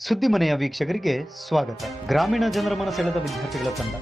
ಸುದ್ದಿ ಮನೆಯ ವೀಕ್ಷಕರಿಗೆ ಸ್ವಾಗತ. ಗ್ರಾಮೀಣ ಜನರ ಮನ ಸೆಳೆದ ವಿದ್ಯಾರ್ಥಿಗಳ ತಂಡ.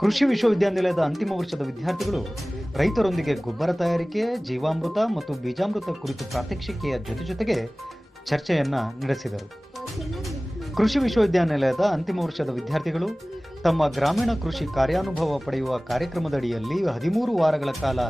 ಕೃಷಿ ವಿಶ್ವವಿದ್ಯಾನಿಲಯದ ಅಂತಿಮ ವರ್ಷದ ವಿದ್ಯಾರ್ಥಿಗಳು ರೈತರೊಂದಿಗೆ ಗೊಬ್ಬರ ತಯಾರಿಕೆ, ಜೀವಾಮೃತ ಮತ್ತು ಬೀಜಾಮೃತ ಕುರಿತು ಪ್ರಾತ್ಯಕ್ಷಿಕೆಯ ಜೊತೆ ಜೊತೆಗೆ ಚರ್ಚೆಯನ್ನ ನಡೆಸಿದರು. ಕೃಷಿ ವಿಶ್ವವಿದ್ಯಾನಿಲಯದ ಅಂತಿಮ ವರ್ಷದ ವಿದ್ಯಾರ್ಥಿಗಳು ತಮ್ಮ ಗ್ರಾಮೀಣ ಕೃಷಿ ಕಾರ್ಯಾನುಭವ ಪಡೆಯುವ ಕಾರ್ಯಕ್ರಮದಡಿಯಲ್ಲಿ ಹದಿಮೂರು ವಾರಗಳ ಕಾಲ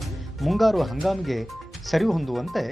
ಮುಂಗಾರು ಹಂಗಾಮಿಗೆ ಸರಿಹೊಂದುವಂತೆ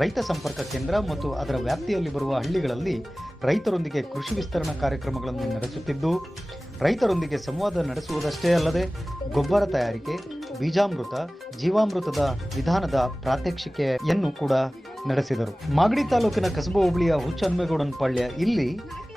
ರೈತ ಸಂಪರ್ಕ ಕೇಂದ್ರ ಮತ್ತು ಅದರ ವ್ಯಾಪ್ತಿಯಲ್ಲಿ ಬರುವ ಹಳ್ಳಿಗಳಲ್ಲಿ ರೈತರೊಂದಿಗೆ ಕೃಷಿ ವಿಸ್ತರಣಾ ಕಾರ್ಯಕ್ರಮಗಳನ್ನು ನಡೆಸುತ್ತಿದ್ದು, ರೈತರೊಂದಿಗೆ ಸಂವಾದ ನಡೆಸುವುದಷ್ಟೇ ಅಲ್ಲದೆ ಗೊಬ್ಬರ ತಯಾರಿಕೆ, ಬೀಜಾಮೃತ, ಜೀವಾಮೃತದ ವಿಧಾನದ ಪ್ರಾತ್ಯಕ್ಷಿಕೆಯನ್ನು ಕೂಡ ನಡೆಸಿದರು. ಮಾಗಡಿ ತಾಲೂಕಿನ ಕಸಬ ಹೋಬಳಿಯ ಹುಚ್ಚನ್ಮೇಗೌಡನಪಾಳ್ಯ ಇಲ್ಲಿ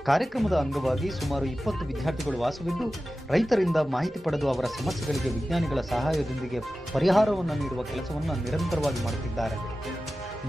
ಕಾರ್ಯಕ್ರಮದ ಅಂಗವಾಗಿ ಸುಮಾರು ಇಪ್ಪತ್ತು ವಿದ್ಯಾರ್ಥಿಗಳು ವಾಸವಿದ್ದು, ರೈತರಿಂದ ಮಾಹಿತಿ ಪಡೆದು ಅವರ ಸಮಸ್ಯೆಗಳಿಗೆ ವಿಜ್ಞಾನಿಗಳ ಸಹಾಯದೊಂದಿಗೆ ಪರಿಹಾರವನ್ನು ನೀಡುವ ಕೆಲಸವನ್ನು ನಿರಂತರವಾಗಿ ಮಾಡುತ್ತಿದ್ದಾರೆ.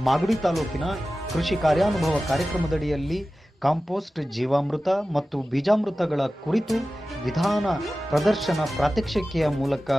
ಮಾಗಡಿ ತಾಲೂಕಿನ ಕೃಷಿ ಕಾರ್ಯಾನುಭವ ಕಾರ್ಯಕ್ರಮದಡಿಯಲ್ಲಿ ಕಾಂಪೋಸ್ಟ್ ಜೀವಾಮೃತ ಮತ್ತು ಬೀಜಾಮೃತಗಳ ಕುರಿತು ವಿಧಾನ ಪ್ರದರ್ಶನ ಪ್ರಾತ್ಯಕ್ಷಿಕೆಯ ಮೂಲಕ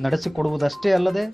ನಡೆಸಿಕೊಡುವುದಷ್ಟೇ ಅಲ್ಲದೆ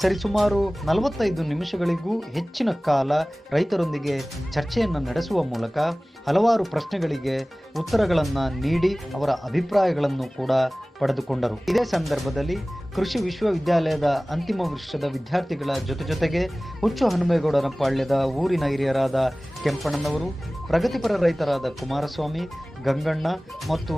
ಸರಿಸುಮಾರು ನಲವತ್ತೈದು ನಿಮಿಷಗಳಿಗೂ ಹೆಚ್ಚಿನ ಕಾಲ ರೈತರೊಂದಿಗೆ ಚರ್ಚೆಯನ್ನು ನಡೆಸುವ ಮೂಲಕ ಹಲವಾರು ಪ್ರಶ್ನೆಗಳಿಗೆ ಉತ್ತರಗಳನ್ನು ನೀಡಿ ಅವರ ಅಭಿಪ್ರಾಯಗಳನ್ನು ಕೂಡ ಪಡೆದುಕೊಂಡರು. ಇದೇ ಸಂದರ್ಭದಲ್ಲಿ ಕೃಷಿ ವಿಶ್ವವಿದ್ಯಾಲಯದ ಅಂತಿಮ ವರ್ಷದ ವಿದ್ಯಾರ್ಥಿಗಳ ಜೊತೆ ಜೊತೆಗೆ ಹುಚ್ಚು ಹನುಮೇಗೌಡರ ಪಾಳ್ಯದ ಊರಿನ ಹಿರಿಯರಾದ ಕೆಂಪಣ್ಣನವರು, ಪ್ರಗತಿಪರ ರೈತರಾದ ಕುಮಾರಸ್ವಾಮಿ, ಗಂಗಣ್ಣ ಮತ್ತು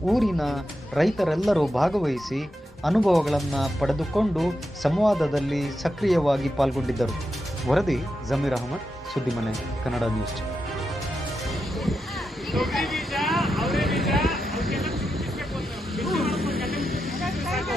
ಊರಿನ ರೈತರೆಲ್ಲರೂ ಭಾಗವಹಿಸಿ ಅನುಭವಗಳನ್ನು ಪಡೆದುಕೊಂಡು ಸಂವಾದದಲ್ಲಿ ಸಕ್ರಿಯವಾಗಿ ಪಾಲ್ಗೊಂಡಿದ್ದರು. ವರದಿ ಜಮೀರ್ ಅಹಮದ್ ಸುದ್ದಿಮನೆ ಕನ್ನಡ ನ್ಯೂಸ್ ತೊಗರಿ ಬೀಜ ಅವರೆ ಬೀಜ ಅವಕ್ಕೆಲ್ಲ ತಿರುಗಿಸ್ಬೇಕು ಅಂತ ಬಿಸಿ ಮಾಡ್ಕೊಂಡು ಗಂಟೆ ಬಿಸಿ ಸಾಕು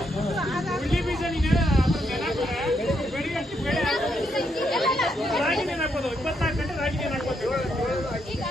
ಉಳ್ಳಿ ಬೀಜ ನೀನು ಅದ್ರ ನೆಲ ಹಾಕಿದ್ರೆ ಬೆಳಿಗ್ಗೆ ಅಷ್ಟು ಬೆಳೆ ಹಾಕೋದು ರಾಗಿ ನೆನೆ ಹಾಕೋದು ಇಪ್ಪತ್ನಾಲ್ಕು ಗಂಟೆ ರಾಗಿ ನೆನೆ ಹಾಕೋದು ಈಗ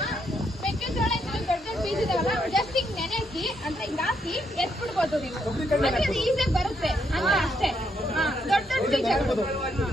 ಮೆಕ್ಕೆಜೋಳ ಇಂಥವು ದೊಡ್ಡ ದೊಡ್ಡ ಬೀಜ ಇದಾವಲ್ಲ ಜಸ್ಟ್ ಹಿಂಗ್ ನೆನೆಸಿ ಅಂದ್ರೆ ಹಿಂಗ್ ಹಾಕಿ ಎತ್ಬಿಡ್ಬೋದು ನೀವು ಅಂದ್ರೆ ಅದು ಈಸಿಯಾಗಿ ಬರುತ್ತೆ ಅಂತ ಅಷ್ಟೇ ಹಾ, ದೊಡ್ಡ ದೊಡ್ಡ ಬೀಜಗಳು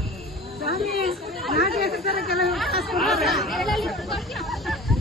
ನಾಟಿ ಹೆಸರು ಕೆಲವು ಕಾಸು ಕೊಡ್ತಾರೆ. ನೆರಳಲ್ಲಿ ಇಟ್ಕೊಂಡು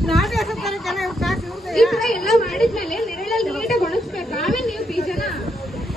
ನಾಟಿ ಹೆಸರು ಕೆಲವು ಕಾಸು ಇವ್ರ್ದೆ. ಈ ತರ ಎಲ್ಲ ಮಾಡಿದ್ಮೇಲೆ ನೆರಳಲ್ಲಿ ನೀಟಾಗಿ ಒಣಗಿಸ್ಬೇಕು ಆಮೇಲೆ ನೀವು ಬೀಜನ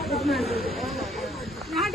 ಇದ್ ಮಾಡ್ಬೋದು. ನಾಟಿ ಹೆಸರು ಯಾವಾಗಂತಲ್ಲ ಜಾಸ್ತಿ ಹುಡ್ಕದಲ್ಲ ಅದ್ರಲ್ಲಿರೋ ಸೂಕ್ಷ್ಮ ಜೀವಿಗಳು ಜಾಸ್ತಿ ಆಗ್ತದೆ, ಸಣ್ಣ ಜೀವಿಗಳು ಒಣಗಿ ಅಲ್ಲ ನಾಟಿ ಹೆಸರು ಅಲ್ಲಿ ಹುಡ್ಕನ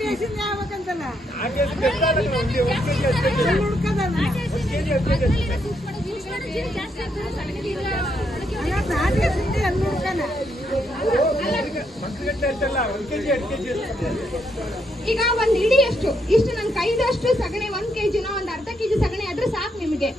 ಈಗ ಒಂದ್ ಇಡಿ ಎಷ್ಟು ಇಷ್ಟು ನನ್ ಕೈದಷ್ಟು ಸಗಣಿ ಒಂದ್ ಕೆಜಿನ ಒಂದ್ ಅರ್ಧ ಕೆಜಿ ಸಗಣಿ ಆದ್ರೆ ಸಾಕು ನಿಮಗೆ.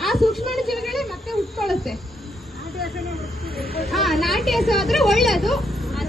ಆ ಸೂಕ್ಷ್ಮ ಜೀವಿಗಳೇ ಮತ್ತೆ ಉಟ್ಕೊಳ್ಳುತ್ತೆ ಹಾ ನಾಟಿ ಹಸು ಆದ್ರೆ ಒಳ್ಳೇದು.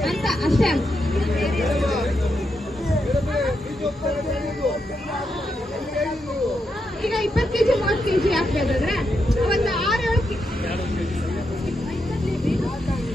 ಅಂತ ಅಷ್ಟೇ ಈಗ ಇಪ್ಪತ್ತು ಕೆಜಿ, ಮೂವತ್ತು ಕೆಜಿ ಹಾಕ್ಬೇಕಾದ್ರೆ ಒಂದು ಆರು ಏಳು ಕೆ-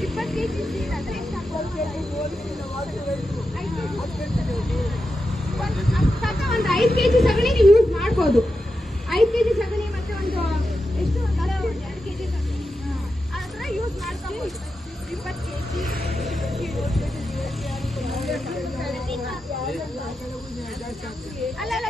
ಇಪ್ಪತ್ತು ಕೆಜಿ ಎಷ್ಟು ಹಾಕ್ಬೋದು? ಸಾಕ. ಒಂದು ಐದು ಕೆಜಿ ಸಗಣಿ ನೀವು ಯೂಸ್ ಮಾಡ್ಬೋದು. ಐದು ಕೆಜಿ ಸಗಣಿ ಮತ್ತೆ ಒಂದು ಎಷ್ಟು? ಎರಡು ಕೆಜಿ ಸಗಣಿ. ಆ ಥರ ಯೂಸ್ ಮಾಡ್ತೀವಿ ಇಪ್ಪತ್ತು ಕೆಜಿ. ಅಲ್ಲ ಅಲ್ಲ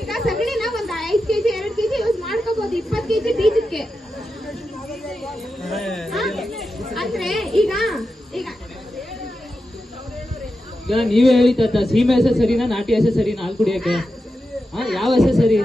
ಈಗ ಸಗಣಿನ ಒಂದು ಐದು ಕೆಜಿ ಎರಡು ಕೆಜಿ ಯೂಸ್ ಮಾಡ್ಕೋಬಹುದು ಇಪ್ಪತ್ತು ಕೆಜಿ ಬೀಜಕ್ಕೆ. ಅಂದ್ರೆ ಈಗ ಈಗ. ನೀವೇ ಹೇಳಿ ತಾತ ಸೀಮೆ ಹೆಸರು ಸರಿನಾ ನಾಟಿ ಹಸೆ ಸರಿ ಹಾಲು ಕುಡಿಯಕ್ಕೆ? ಹಾ ಯಾವ ಹಸೆ ಸರಿ?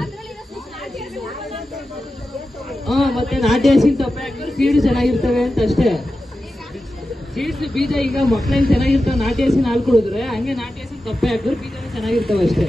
ಹಾ ಮತ್ತೆ ನಾಟಿ ಹಸಿನ ತಪ್ಪು ಹಾಕಿದ್ರೆ ಸೀಡು ಚೆನ್ನಾಗಿರ್ತವೆ ಅಂತ ಅಷ್ಟೇ. ಸೀಡ್ಸ್ ಬೀಜ ಈಗ ಮಕ್ಳೇನ್ ಚೆನ್ನಾಗಿರ್ತಾವೆ, ನಾಟಿ ಹಸಿನ ಹಾಲು ಕುಡಿದ್ರೆ ಹಂಗೆ ನಾಟಿ ಹಸಿನ ತಪ್ಪೆ ಹಾಕಿದ್ರೆ ಬೀಜನೂ ಚೆನ್ನಾಗಿರ್ತಾವೆ ಅಷ್ಟೇ.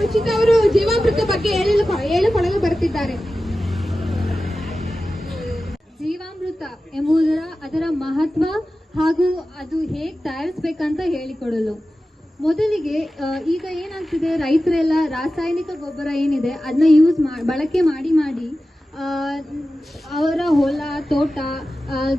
ರುಚಿತ ಅವರು ಜೀವಾಮೃತ ಬಗ್ಗೆ ಹೇಳಲು ಹೇಳಿಕೊಡಲು ಬರುತ್ತಿದ್ದಾರೆ. ಜೀವಾಮೃತ ಎಂಬುದರ, ಅದರ ಮಹತ್ವ ಹಾಗೂ ಅದು ಹೇಗೆ ತಯಾರಿಸ್ಬೇಕಂತ ಹೇಳಿಕೊಡಲು. ಮೊದಲಿಗೆ ಈಗ ಏನಾಗ್ತಿದೆ, ರೈತರೆಲ್ಲ ರಾಸಾಯನಿಕ ಗೊಬ್ಬರ ಏನಿದೆ ಅದನ್ನ ಯೂಸ್ ಬಳಕೆ ಮಾಡಿ ಮಾಡಿ ಅವರ ಹೊಲ, ತೋಟ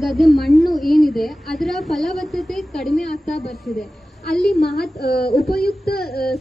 ಗದ್ದೆ, ಮಣ್ಣು ಏನಿದೆ, ಅದರ ಫಲವತ್ತತೆ ಕಡಿಮೆ ಆಗ್ತಾ ಬರ್ತಿದೆ. ಅಲ್ಲಿ ಮಹತ್ ಉಪಯುಕ್ತ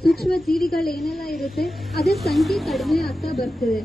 ಸೂಕ್ಷ್ಮ ಜೀವಿಗಳು ಏನೆಲ್ಲ ಇರುತ್ತೆ ಅದರ ಸಂಖ್ಯೆ ಕಡಿಮೆ ಆಗ್ತಾ ಬರ್ತಿದೆ,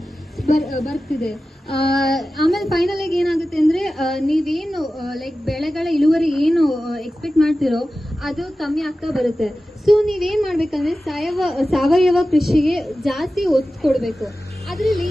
ಬರ್, ಬರ್ತಿದೆ. ಆಮೇಲೆ ಫೈನಲ್ ಆಗಿ ಏನಾಗುತ್ತೆ ಅಂದ್ರೆ ನೀವೇನು ಲೈಕ್ ಬೆಳೆಗಳ ಇಳುವರಿ ಏನು ಎಕ್ಸ್ಪೆಕ್ಟ್ ಮಾಡ್ತಿರೋ, ಅದು ಕಮ್ಮಿ ಆಗ್ತಾ ಬರುತ್ತೆ. ಸೊ ನೀವೇನ್ ಮಾಡ್ಬೇಕಂದ್ರೆ ಸಾವಯವ ಸಾವಯವ ಕೃಷಿಗೆ ಜಾಸ್ತಿ ಒತ್ತು ಕೊಡಬೇಕು. ಅದರಲ್ಲಿ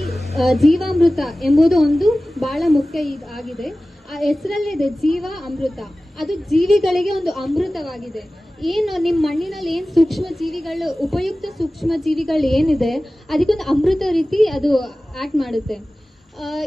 ಜೀವಾಮೃತ ಎಂಬುದು ಒಂದು ಬಹಳ ಮುಖ್ಯ ಆಗಿದೆ. ಆ ಹೆಸರಲ್ಲಿದೆ ಜೀವ ಅಮೃತ. ಅದು ಜೀವಿಗಳಿಗೆ ಒಂದು ಅಮೃತವಾಗಿದೆ. ಏನು ನಿಮ್ಮ ಮಣ್ಣಿನಲ್ಲಿ ಏನು ಸೂಕ್ಷ್ಮ ಜೀವಿಗಳು, ಉಪಯುಕ್ತ ಸೂಕ್ಷ್ಮ ಜೀವಿಗಳು ಏನಿದೆ, ಅದಕ್ಕೊಂದು ಅಮೃತ ರೀತಿ ಅದು ಆಕ್ಟ್ ಮಾಡುತ್ತೆ.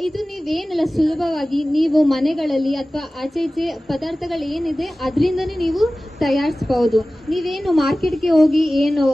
ಇದು ನೀವೇನಲ್ಲ ಸುಲಭವಾಗಿ ನೀವು ಮನೆಗಳಲ್ಲಿ ಅಥವಾ ಆಚೆ ಈಚೆ ಪದಾರ್ಥಗಳು ಏನಿದೆ ಅದರಿಂದನೇ ನೀವು ತಯಾರಿಸ್ಬೋದು ನೀವೇನು ಮಾರ್ಕೆಟ್ಗೆ ಹೋಗಿ ಏನು,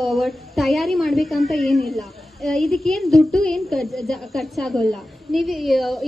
ತಯಾರಿ ಮಾಡಬೇಕಂತ ಏನಿಲ್ಲ. ಇದಕ್ಕೇನು ದುಡ್ಡು ಏನು ಖರ್ಚಾಗೋಲ್ಲ. ನೀವು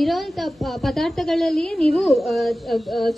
ಇರೋಂತ ಪದಾರ್ಥಗಳಲ್ಲಿ ನೀವು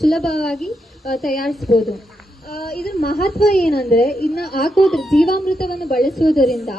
ಸುಲಭವಾಗಿ ತಯಾರಿಸಬಹುದು ಇದ್ರ ಮಹತ್ವ ಏನಂದ್ರೆ ಇನ್ನ ಹಾಕೋದ್ರ, ಜೀವಾಮೃತವನ್ನು ಬಳಸುವುದರಿಂದ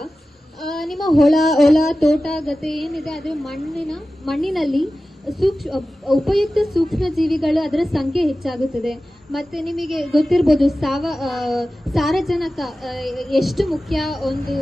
ನಿಮ್ಮ ಹೊಲ ಹೊಲ, ತೋಟ ಗತೆ ಏನಿದೆ ಅದ್ರ ಮಣ್ಣಿನ, ಮಣ್ಣಿನಲ್ಲಿ ಸೂಕ್ಷ್ಮ, ಉಪಯುಕ್ತ ಸೂಕ್ಷ್ಮ ಜೀವಿಗಳು ಅದರ ಸಂಖ್ಯೆ ಹೆಚ್ಚಾಗುತ್ತದೆ. ಮತ್ತೆ ನಿಮಗೆ ಗೊತ್ತಿರ್ಬೋದು ಸಾವ ಸಾರಜನಕ ಎಷ್ಟು ಮುಖ್ಯ ಒಂದು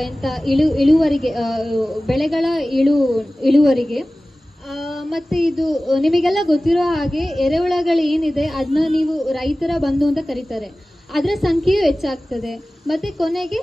ಎಂತ ಇಳು, ಇಳುವರಿಗೆ ಬೆಳೆಗಳ ಇಳು, ಇಳುವರಿಗೆ. ಮತ್ತೆ ಇದು ನಿಮಗೆಲ್ಲ ಗೊತ್ತಿರೋ ಹಾಗೆ ಎರೆಹುಳಗಳು ಏನಿದೆ ಅದನ್ನ ನೀವು ರೈತರ ಬಂಧು ಅಂತ ಕರೀತಾರೆ. ಅದರ ಸಂಖ್ಯೆಯು ಹೆಚ್ಚಾಗ್ತದೆ. ಮತ್ತೆ ಕೊನೆಗೆ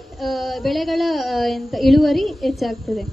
ಬೆಳೆಗಳ ಎಂತ ಇಳುವರಿ ಹೆಚ್ಚಾಗ್ತದೆ.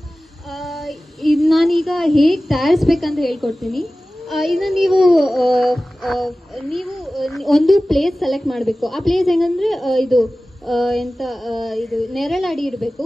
ಇದ್ ನಾನೀಗ ಹೇಗೆ ತಯಾರಿಸ್ಬೇಕಂತ ಹೇಳ್ಕೊಡ್ತೀನಿ. ಇನ್ನು ನೀವು ನೀವು ಒಂದು ಪ್ಲೇಸ್ ಸೆಲೆಕ್ಟ್ ಮಾಡಬೇಕು. ಆ ಪ್ಲೇಸ್ ಹೆಂಗಂದ್ರೆ ಇದು ಎಂತ ಇದು ನೆರಳಡಿ ಇರಬೇಕು.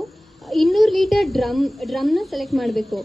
ಇನ್ನೂರು ಲೀಟರ್ ಡ್ರಮ್, ಡ್ರಮ್ನ ಸೆಲೆಕ್ಟ್ ಮಾಡಬೇಕು.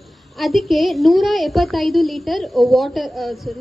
ಅದಕ್ಕೆ ನೂರ ಎಪ್ಪತ್ತೈದು ಲೀಟರ್ ವಾಟರ್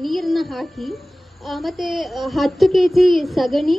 ನೀರನ್ನ ಹಾಕಿ ಮತ್ತು ಹತ್ತು ಕೆ ಜಿ ಸಗಣಿ,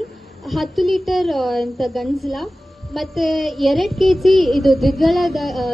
ಹತ್ತು ಲೀಟರ್ ಎಂತ ಗಂಜಲ ಮತ್ತೆ ಎರಡ್ ಕೆ ಜಿ ಇದು ದ್ವಿದಳ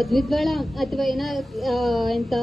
ದ್ವಿದಳ ಅಥವಾ ಏನ ಎಂತ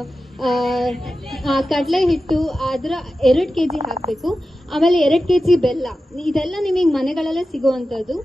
ಕಡಲೆ ಹಿಟ್ಟು ಅದರ ಎರಡು ಕೆ ಜಿ ಹಾಕಬೇಕು. ಆಮೇಲೆ ಎರಡು ಕೆ ಜಿ ಬೆಲ್ಲ. ಇದೆಲ್ಲ ನಿಮಗೆ ಮನೆಗಳಲ್ಲೇ ಸಿಗುವಂಥದ್ದು.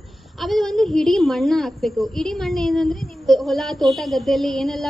ಆಮೇಲೆ ಒಂದು ಹಿಡಿ ಮಣ್ಣ ಹಾಕಬೇಕು. ಇಡೀ ಮಣ್ಣು ಏನಂದ್ರೆ ನಿಮ್ದು ಹೊಲ, ತೋಟ, ಗದ್ದೆಯಲ್ಲಿ ಏನೆಲ್ಲ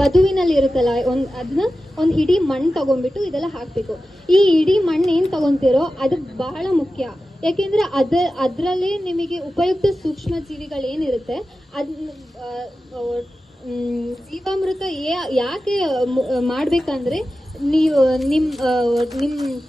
ಬದುವಿನಲ್ಲಿ ಇರುತ್ತಲ್ಲ, ಒಂದ್ ಅದನ್ನ ಒಂದು ಹಿಡಿ ಮಣ್ಣು ತಗೊಂಡ್ಬಿಟ್ಟು ಇದೆಲ್ಲ ಹಾಕ್ಬೇಕು. ಈ ಇಡೀ ಮಣ್ಣು ಏನ್ ತಗೊಂತೀರೋ ಅದು ಬಹಳ ಮುಖ್ಯ. ಯಾಕೆಂದ್ರೆ ಅದ, ಅದರಲ್ಲೇ ನಿಮಗೆ ಉಪಯುಕ್ತ ಸೂಕ್ಷ್ಮ ಜೀವಿಗಳು ಏನಿರುತ್ತೆ ಅದ್ ಜೀವಾಮೃತ ಯಾಕೆ ಮಾಡ್ಬೇಕಂದ್ರೆ ನೀವು, ನಿಮ್ ನಿಮ್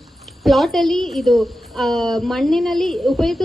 ಪ್ಲಾಟ್ ಅಲ್ಲಿ ಇದು ಮಣ್ಣಿನಲ್ಲಿ ಉಪಯುಕ್ತ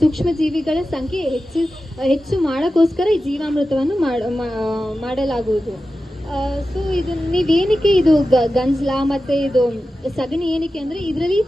ಸೂಕ್ಷ್ಮ ಜೀವಿಗಳ ಸಂಖ್ಯೆ ಹೆಚ್ಚು ಹೆಚ್ಚು ಮಾಡೋಕ್ಕೋಸ್ಕರ ಈ ಜೀವಾಮೃತವನ್ನು ಮಾಡ- ಮಾಡಲಾಗುವುದು. ಸೊ ಇದು ನೀವೇನಕ್ಕೆ ಇದು ಗಂಜ್ಲಾ ಮತ್ತೆ ಇದು ಸಗಣಿ ಏನಕ್ಕೆ ಅಂದ್ರೆ ಇದರಲ್ಲಿ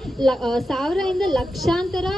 ಸಾವಿರದಿಂದ ಲಕ್ಷಾಂತರ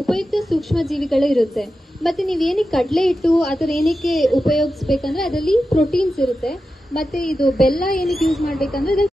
ಉಪಯುಕ್ತ ಸೂಕ್ಷ್ಮ ಜೀವಿಗಳು ಇರುತ್ತೆ. ಮತ್ತೆ ನೀವೇನಕ್ಕೆ ಕಡಲೆ ಹಿಟ್ಟು ಅಥವಾ ಏನಕ್ಕೆ ಉಪಯೋಗಿಸ್ಬೇಕಂದ್ರೆ ಅದರಲ್ಲಿ ಪ್ರೋಟೀನ್ಸ್ ಇರುತ್ತೆ. ಮತ್ತೆ ಇದು ಬೆಲ್ಲ ಏನಕ್ಕೆ ಯೂಸ್ ಮಾಡ್ಬೇಕಂದ್ರೆ